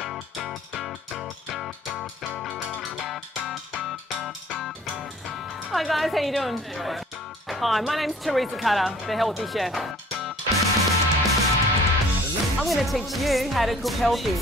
Hi guys, how you doing? Hi, my name's Teresa Cutter, the healthy chef. I'm going to teach you how to cook healthy.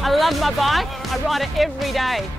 I love my bike. I ride it every day.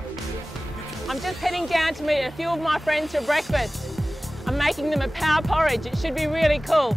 I'm just heading down to meet a few of my friends for breakfast. I'm making them a power porridge. It should be really cool.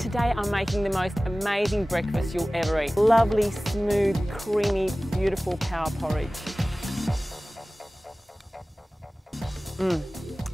Today I'm making the most amazing breakfast you'll ever eat. Lovely, smooth, creamy, beautiful power porridge. Mm.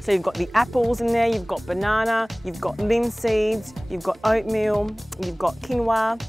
So you've got the apples in there, you've got banana, you've got linseeds, you've got oatmeal, you've got quinoa.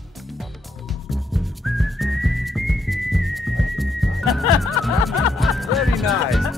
Very nice.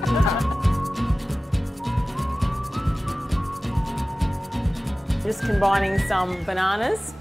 Just combining some bananas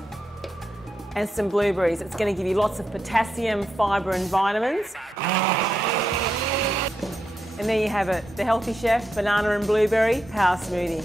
and some blueberries. It's going to give you lots of potassium, fibre and vitamins. And there you have it, the Healthy Chef Banana and Blueberry Power Smoothie.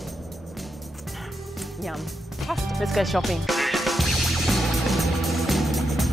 Yum. Let's go shopping.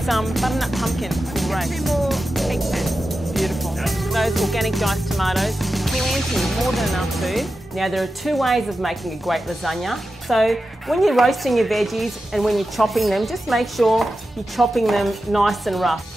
Some butternut pumpkin, great. Three more eggplants. Beautiful. Those organic diced tomatoes, plenty, more than enough food. Now there are two ways of making a great lasagna. So when you're roasting your veggies and when you're chopping them, just make sure you're chopping them nice and rough.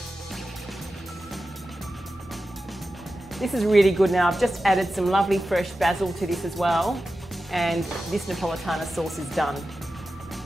This is really good now. I've just added some lovely fresh basil to this as well. And this Napolitana sauce is done.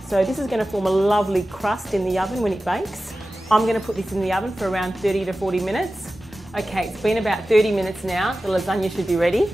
So this is going to form a lovely crust in the oven when it bakes. I'm going to put this in the oven for around 30 to 40 minutes. Okay, it's been about 30 minutes now. The lasagna should be ready.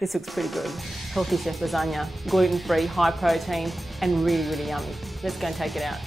This looks pretty good. Healthy Chef lasagna, gluten-free, high protein, and really, really yummy. Let's go and take it out.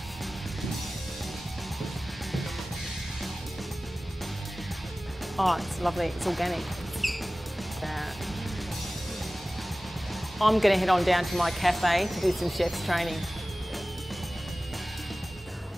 Oh, it's lovely, it's organic. I'm gonna head on down to my cafe to do some chef's training.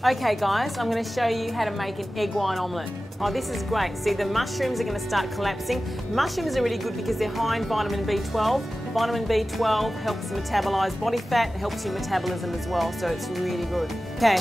Okay guys, I'm going to show you how to make an egg white omelette. Oh, this is great. See, the mushrooms are going to start collapsing. Mushrooms are really good because they're high in vitamin B12. Vitamin B12 helps metabolize body fat, helps your metabolism as well, so it's really good. Okay,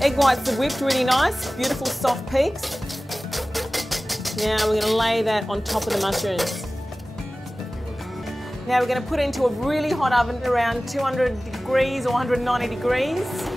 egg whites are whipped really nice, beautiful soft peaks. Now we're going to lay that on top of the mushrooms. Now we're going to put it into a really hot oven around 200 degrees or 190 degrees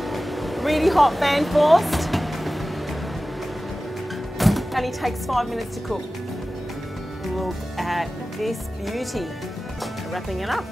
really hot fan forced. Only takes five minutes to cook. Look at this beauty. Wrapping it up.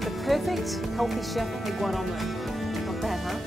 The perfect healthy chef egg white omelette. Not bad, huh?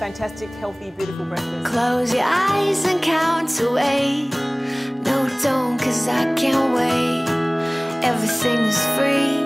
Fantastic, healthy, beautiful breakfast. Close your eyes and count away. No, don't, cause I can't wait. Everything is free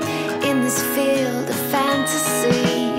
this field of fantasy.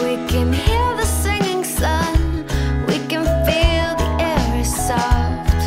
We can hear the singing sun, we can feel the air is soft,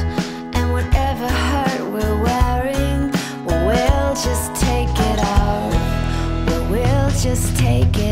and whatever hurt we're wearing, we'll just take it off. We'll just take it.